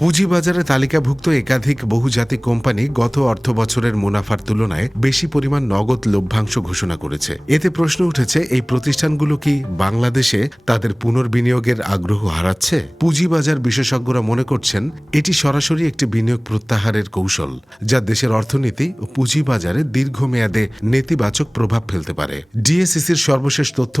পুঁজিবাজারে তালিকাভুক্ত একাধিক বহুজাতিক কোম্পানি গত অর্থ বছরের মুনাফার তুলনায় বেশি পরিমাণ নগদ লভ্যাংশ ঘোষণা করেছে। এতে প্রশ্ন উঠেছে, এই প্রতিষ্ঠানগুলো কি বাংলাদেশে তাদের পুনর্বিনিয়োগের আগ্রহ হারাচ্ছে? পুঁজিবাজার বিশেষজ্ঞরা মনে করছেন, এটি সরাসরি একটি বিনিয়োগ প্রত্যাহারের কৌশল, যা দেশের অর্থনীতি ও পুঁজিবাজারে দীর্ঘমেয়াদে নেতিবাচক প্রভাব ফেলতে পারে। ডিএসসিসির সর্বশেষ তথ্য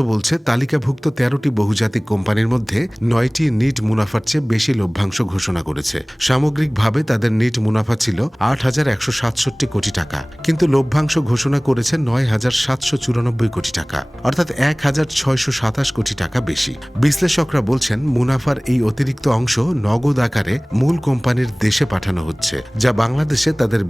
বলছে, তালিকাভুক্ত তেরোটি বহুজাতিক কোম্পানির মধ্যে নয়টি নিট মুনাফার চেয়ে বেশি লভ্যাংশ ঘোষণা করেছে। সামগ্রিকভাবে তাদের নিট মুনাফা ছিল আট হাজার একশো সাতষট্টি কোটি টাকা, কিন্তু লভ্যাংশ ঘোষণা করেছে নয় হাজার সাতশো চুরানব্বই কোটি টাকা, অর্থাৎ এক হাজার ছয়শো সাতাশ কোটি টাকা বেশি। বিশ্লেষকরা বলছেন, মুনাফার এই অতিরিক্ত অংশ নগদ আকারে মূল কোম্পানির দেশে পাঠানো হচ্ছে, যা বাংলাদেশে তাদের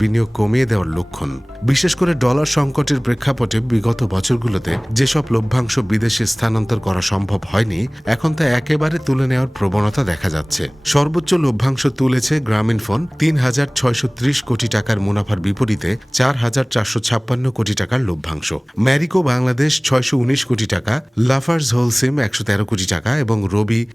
বিনিয়োগ কমিয়ে দেওয়ার লক্ষণ। বিশেষ করে ডলার সংকটের প্রেক্ষাপটে বিগত বছরগুলোতে যেসব লভ্যাংশ বিদেশে স্থানান্তর করা সম্ভব হয়নি, এখন তা একেবারে তুলে নেওয়ার প্রবণতা দেখা যাচ্ছে। সর্বোচ্চ লভ্যাংশ তুলেছে গ্রামীণ ফোন, তিন হাজার ছয়শো ত্রিশ কোটি টাকার মুনাফার বিপরীতে চার হাজার চারশো ছাপ্পান্ন কোটি টাকার লভ্যাংশ। ম্যারিকো বাংলাদেশ ছয়শো উনিশ কোটি টাকা, লাফার্স হোলসিম একশো তেরো কোটি টাকা এবং Robi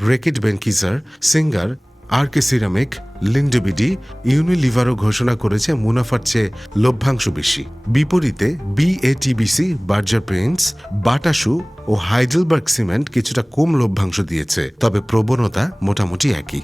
Reckitt Benckiser Singer R K ceramic Linde BD ইউনিলিভারও ঘোষণা করেছে মুনাফার চেয়ে লভ্যাংশ বেশি। বিপরীতে BATBC, Berger Paints, Bata shoe ও হাইডেলবার্গ সিমেন্ট কিছুটা কম লভ্যাংশ দিয়েছে, তবে প্রবণতা মোটামুটি একই।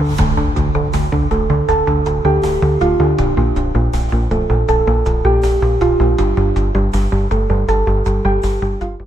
Thank you